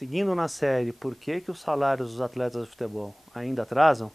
seguindo na série por que, que os salários dos atletas de futebol ainda atrasam,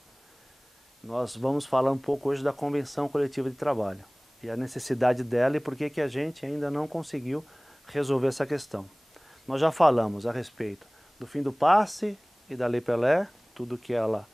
nós vamos falar um pouco hoje da Convenção Coletiva de Trabalho e a necessidade dela e por que, que a gente ainda não conseguiu resolver essa questão. Nós já falamos a respeito do fim do passe e da Lei Pelé, tudo que ela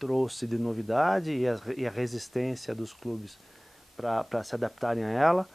trouxe de novidade e a, e a resistência dos clubes para se adaptarem a ela.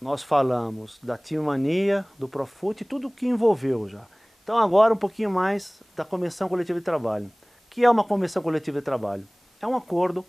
Nós falamos da Timania, do Profut, tudo o que envolveu já. Então agora um pouquinho mais da Convenção Coletiva de Trabalho. O que é uma Convenção Coletiva de Trabalho? É um acordo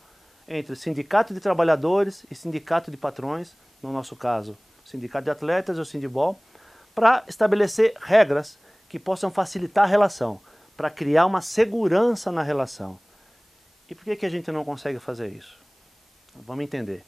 entre o Sindicato de Trabalhadores e Sindicato de Patrões, no nosso caso, Sindicato de Atletas e o Sindibol, para estabelecer regras que possam facilitar a relação, para criar uma segurança na relação. E por que, que a gente não consegue fazer isso? Vamos entender.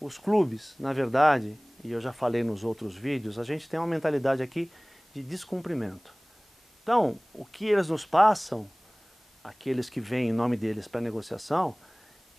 Os clubes, na verdade, e eu já falei nos outros vídeos, a gente tem uma mentalidade aqui de descumprimento. Então, o que eles nos passam, aqueles que vêm em nome deles para negociação,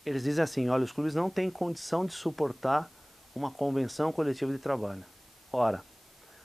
eles dizem assim, olha, os clubes não têm condição de suportar uma convenção coletiva de trabalho. Ora,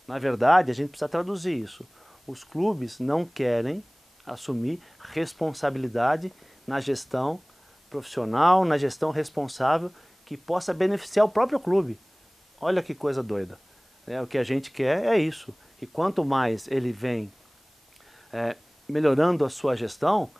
na verdade, a gente precisa traduzir isso. Os clubes não querem assumir responsabilidade na gestão profissional, na gestão responsável que possa beneficiar o próprio clube. Olha que coisa doida. É, o que a gente quer é isso. E quanto mais ele vem é, melhorando a sua gestão,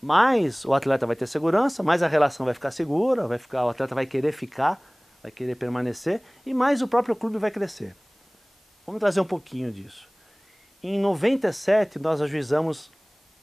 mais o atleta vai ter segurança, mais a relação vai ficar segura, vai ficar, o atleta vai querer ficar, vai querer permanecer e mais o próprio clube vai crescer. Vamos trazer um pouquinho disso. Em 97 nós ajuizamos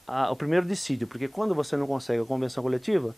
a, o primeiro dissídio, porque quando você não consegue a convenção coletiva,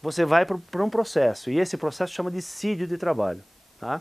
você vai para um processo, e esse processo chama dissídio de trabalho. Tá?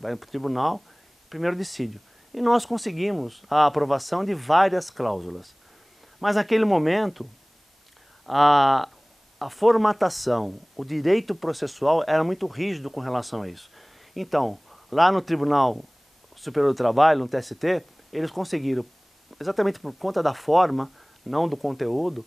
Vai para o tribunal, primeiro dissídio. E nós conseguimos a aprovação de várias cláusulas. Mas naquele momento, a, a formatação, o direito processual era muito rígido com relação a isso. Então, lá no Tribunal Superior do Trabalho, no TST, eles conseguiram, exatamente por conta da forma, não do conteúdo,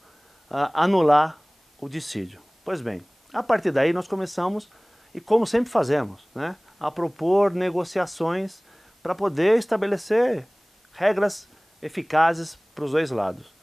anular o dissídio. Pois bem, a partir daí nós começamos, e como sempre fazemos, né, a propor negociações para poder estabelecer regras eficazes para os dois lados.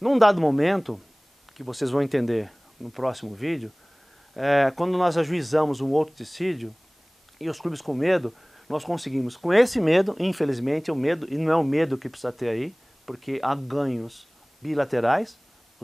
Num dado momento, que vocês vão entender no próximo vídeo, é, quando nós ajuizamos um outro dissídio e os clubes com medo, nós conseguimos, com esse medo, infelizmente, o medo, e não é o medo que precisa ter aí, porque há ganhos bilaterais,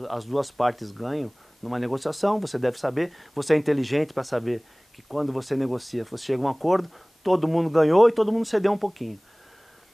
as duas partes ganham numa negociação, você deve saber, você é inteligente para saber que quando você negocia, você chega a um acordo, todo mundo ganhou e todo mundo cedeu um pouquinho.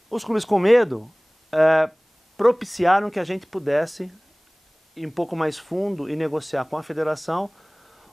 Os clubes com medo é, propiciaram que a gente pudesse ir um pouco mais fundo e negociar com a federação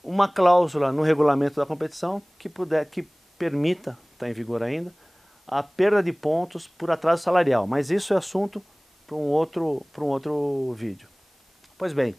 uma cláusula no regulamento da competição que, puder, que permita está em vigor ainda, a perda de pontos por atraso salarial. Mas isso é assunto para um, outro, para um outro vídeo. Pois bem,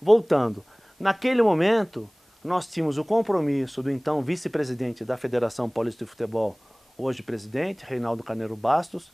voltando. Naquele momento, nós tínhamos o compromisso do então vice-presidente da Federação Paulista de Futebol, hoje presidente, Reinaldo Carneiro Bastos,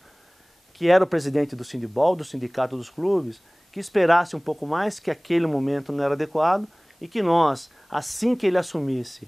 que era o presidente do Sindibol, do Sindicato dos Clubes, que esperasse um pouco mais, que aquele momento não era adequado e que nós, assim que ele assumisse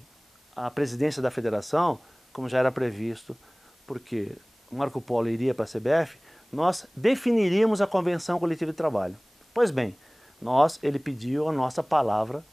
a presidência da federação, como já era previsto, porque Marco Polo iria para a CBF, nós definiríamos a convenção coletiva de trabalho. Pois bem, nós, ele pediu a nossa palavra,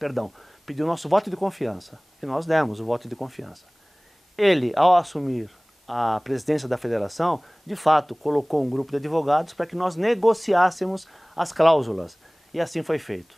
perdão, pediu o nosso voto de confiança, e nós demos o voto de confiança. Ele, ao assumir a presidência da federação, de fato, colocou um grupo de advogados para que nós negociássemos as cláusulas, e assim foi feito.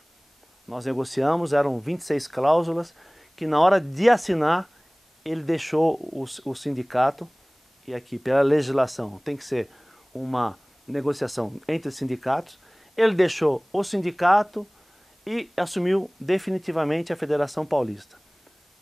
Nós negociamos, eram 26 cláusulas, que na hora de assinar, ele deixou o, o sindicato, e aqui pela legislação tem que ser uma negociação entre sindicatos, ele deixou o sindicato e assumiu definitivamente a Federação Paulista.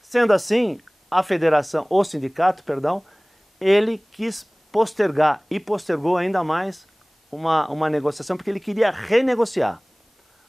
Sendo assim, a federação, o sindicato, perdão, ele quis postergar e postergou ainda mais uma, uma negociação porque ele queria renegociar.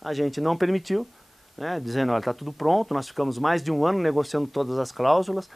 A gente não permitiu, né, dizendo, olha, está tudo pronto, nós ficamos mais de um ano negociando todas as cláusulas,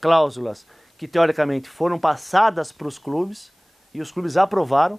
cláusulas que teoricamente foram passadas para os clubes e os clubes aprovaram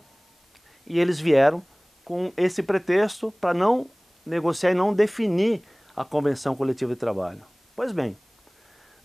e eles vieram com esse pretexto para não negociar e não definir a convenção coletiva de trabalho. Pois bem,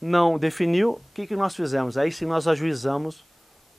não definiu, o que, que nós fizemos? Aí sim nós ajuizamos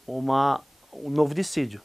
uma, um novo dissídio.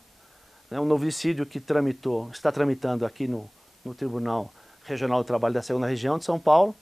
né, um novo dissídio que tramitou, está tramitando aqui no, no Tribunal Regional do Trabalho da Segunda Região de São Paulo.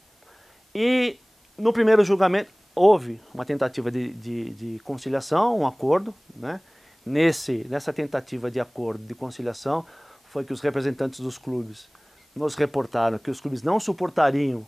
E no primeiro julgamento houve uma tentativa de, de, de conciliação, um acordo. Né? Nesse, nessa tentativa de acordo, de conciliação, foi que os representantes dos clubes nos reportaram que os clubes não suportariam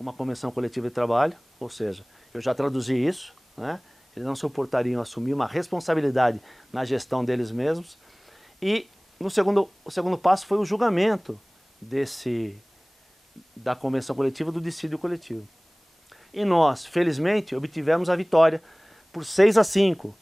uma convenção coletiva de trabalho, ou seja, eu já traduzi isso, né? eles não suportariam assumir uma responsabilidade na gestão deles mesmos. E no segundo, o segundo passo foi o julgamento desse, da convenção coletiva, do dissídio coletivo. E nós, felizmente, obtivemos a vitória por 6 a 5,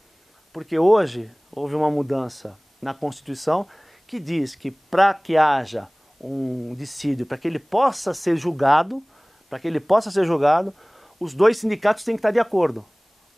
porque hoje houve uma mudança na Constituição que diz que para que haja um dissídio, para que ele possa ser julgado, para que ele possa ser julgado, os dois sindicatos têm que estar de acordo.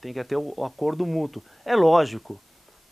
Tem que ter o acordo mútuo. É lógico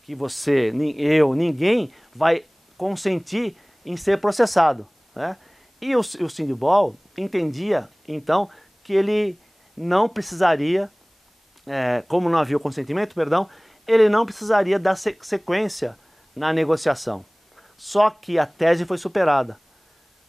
que você, eu, ninguém vai consentir em ser processado. Né? E o, o Sindibol entendia, então, que ele não precisaria, é, como não havia o consentimento, perdão, ele não precisaria dar sequência na negociação. Só que a tese foi superada.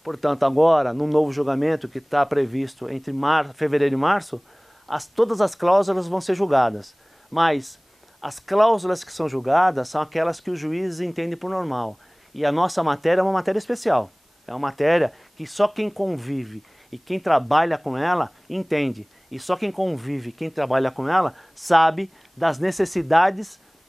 Portanto, agora, no novo julgamento que está previsto entre mar, fevereiro e março, as, todas as cláusulas vão ser julgadas. Mas as cláusulas que são julgadas são aquelas que os juízes entendem por normal. E a nossa matéria é uma matéria especial. É uma matéria que só quem convive e quem trabalha com ela entende. E só quem convive, quem trabalha com ela, sabe das necessidades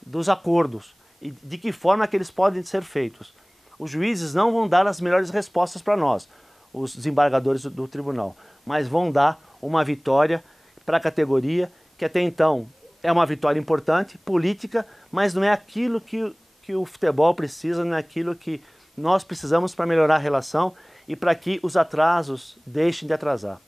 dos acordos e de que forma que eles podem ser feitos. Os juízes não vão dar as melhores respostas para nós, os desembargadores do, do tribunal, mas vão dar uma vitória para a categoria que até então é uma vitória importante, política, mas não é aquilo que, que o futebol precisa, não é aquilo que nós precisamos para melhorar a relação e para que os atrasos deixem de atrasar.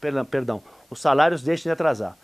Perdão, perdão, os salários deixem de atrasar.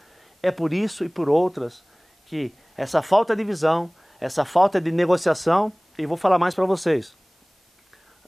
É por isso e por outras que essa falta de visão, essa falta de negociação, e vou falar mais para vocês,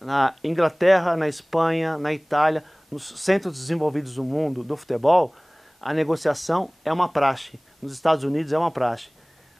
na Inglaterra, na Espanha, na Itália, nos centros desenvolvidos do mundo do futebol, a negociação é uma praxe. Nos Estados Unidos é uma praxe.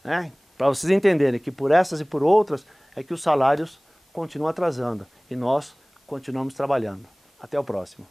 Né? Para vocês entenderem que por essas e por outras é que os salários continuam atrasando e nós continuamos trabalhando. Até o próximo.